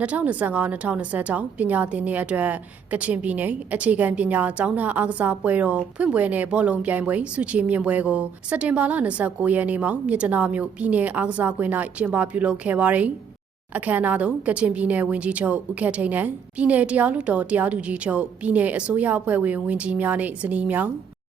2025-2026ပညာသင်နှစ်အတွက်ကချင်ပြည်နယ်အခြေခံပညာကျောင်းသားအားကစားပွဲတော်ဖွင့်ပွဲနဲ့ဘောလုံးပြိုင်ပွဲစုချီမြင့်ပွဲကိုစက်တင်ဘာလ29ရက်နေ့မှာမြစ်တနာမြို့ပြည်နယ်အားကစားကွင်း၌ကျင်းပပြုလုပ်ခဲ့ပါတယ်။အခမ်းအနားသို့ကချင်ပြည်နယ်ဝန်ကြီးချုပ်ဦးခက်ထိန်နဲ့ပြည်နယ်တရားလွှတ်တော်တရားသူကြီးချုပ်ပြည်နယ်အစိုးရအဖွဲ့ဝင်ဝန်ကြီးများနဲ့ဇနီးများ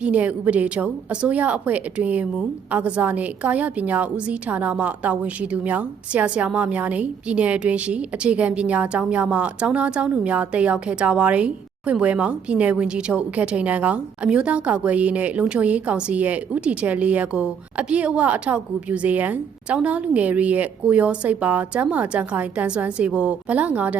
ပြည်내ဥပဒေချုပ်အစိုးရအဖွဲ့အတွင်းရေးမှူးအာကစားနှင့်ကာယပညာဦးစီးဌာနမှတာဝန်ရှိသူများဆရာဆရာမများနှင့်ပြည်내အတွင်းရှိအခြေခံပညာကျောင်းများမှကျောင်းသားကျောင်းသူများတက်ရောက်ခဲ့ကြပါသည် ဖွင့်ပွဲမှာပြည်내ဝန်ကြီးချုပ်ဦးခက်ထိန်တန်းကအမျိုးသားကာကွယ်ရေးနဲ့လုံခြုံရေးကောင်စီရဲ့ဥတီချက်လေးရက်ကိုအပြည့်အဝအထောက်အကူပြုစေရန်ကျောင်းသားလူငယ်တွေရဲ့ကိုရောစိတ်ပါကျမ်းမာကြံ့ခိုင်တန်ဆွမ်းစေဖို့ဗလငါးတ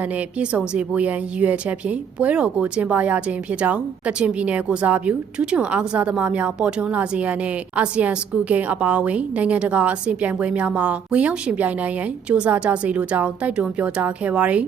န်နဲ့ပြည့်စုံစေဖို့ရန်ရည်ရွယ်ချက်ဖြင့်ပွဲတော်ကိုကျင်းပရခြင်းဖြစ်ကြောင်းကချင်ပြည်နယ်ကိုစားပြုထူးချွန်အားကစားသမားများပေါ်ထွန်းလာစေရန်နဲ့အာဆီယံစကူဂိမ်းအပါအဝင်နိုင်ငံတကာအဆင့်ပြိုင်ပွဲများမှာဝင်ရောက်ရှင်ပြိုင်နိုင်ရန်စ조사ကြစေလိုကြောင်းတိုက်တွန်းပြောကြားခဲ့ပါတယ်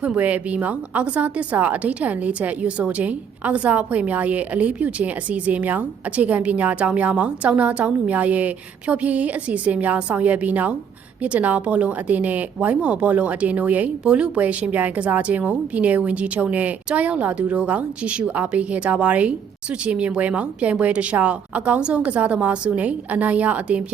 ဖွင့်ပွဲအပြီးမှာအားကစားသစ္စာအဋိဌံလေးချက်ယူဆိုခြင်းအားကစားအဖွဲ့များရဲ့အလေးပြုခြင်းအစီအစဉ်များအခြေခံပညာကျောင်းများမှာကျောင်းသားကျောင်းသူများရဲ့ဖျော်ဖြေရေးအစီအစဉ်များဆောင်ရွက်ပြီးနောက် မြစ်တနာဘောလုံးအသင်းနဲ့ဝိုင်းမော်ဘောလုံးအသင်းတို့ရဲ့ဗိုလ်လူပွဲရှင်ပြိုင်ကစားခြင်းကိုပြည်내ဝင်ကြီးချုပ်နဲ့ကြားရောက်လာသူတို့ကကြီးစုအားပေးခဲ့ကြပါတယ်။စုချီမြင့်ပွဲမှာပြိုင်ပွဲတစ်လျှောက်အကောင်းဆုံးကစားသမားစုနဲ့အနိုင်ရအသင်းဖြ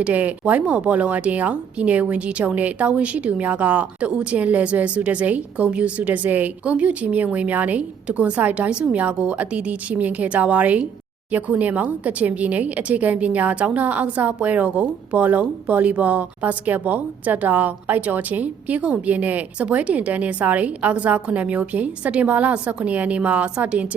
စ်တဲ့ဝိုင်းမော်ဘောလုံးအသင်းအောင်ပြည်내ဝင်ကြီးချုပ်နဲ့တာဝန်ရှိသူများကတဦးချင်းလဲဆွဲစုတစ်စိမ့်ဂုံပြူစုတစ်စိမ့်ဂုံပြူချီမြင့်ငွေများနဲ့တကွန်ဆိုင်ဒိုင်းစုများကိုအတီးတီးချီမြင့်ခဲ့ကြပါတယ်။ ယခုနှစ်မှာကချင်ပြည်နယ်အခြေခံပညာကျောင်းသားအားကစားပွဲတော်ကိုဘောလုံး၊ဗော်လီဘော၊ဘတ်စကက်ဘော၊ကြက်တောင်၊ပိုက်ကျော်ချင်း၊ပြေးခုံပြင်းနဲ့စပွဲတင်တန်းနဲ့စားတဲ့အားကစားခုနှစ်မျိုးဖြင့်စက်တင်ဘာလ18ရက်နေ့မှာစတင်ကျ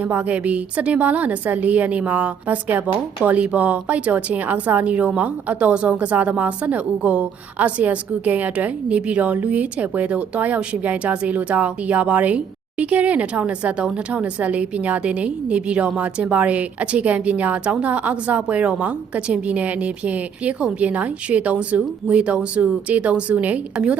င်းပခဲ့ပြီးစက်တင်ဘာလ24ရက်နေ့မှာဘတ်စကက်ဘော၊ဗော်လီဘော၊ပိုက်ကျော်ချင်းအားကစားနီတို့မှာအတော်ဆုံးကစားသမား12ဦးကိုအာဆီယံစကူဂိမ်းအတွက်နေပြည်တော်လူရေးချယ်ပွဲသို့တွားရောက်ရှင်ပြိုင်ကြစေလိုကြောင်းသိရပါတယ်။ ပြီးခဲ့တဲ့2023-2024ပညာသင်နှစ်နေပြည်တော်မှာကျင်းပတဲ့အခြေခံပညာကျောင်းသားအားကစားပွဲတော်မှာကချင်ပြည်နယ်အနေဖြင့်ပြေးခုံပြင်းတိုင်းရွှေသုံးစုငွေသုံးစုကြေသုံးစုနဲ့အမျိုး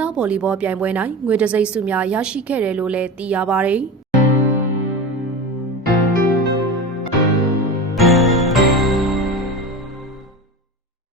သားဗော်လီဘောပြိုင်ပွဲ၌ငွေတစိမ့်စုများရရှိခဲ့တယ်လို့လည်းသိရပါတယ်။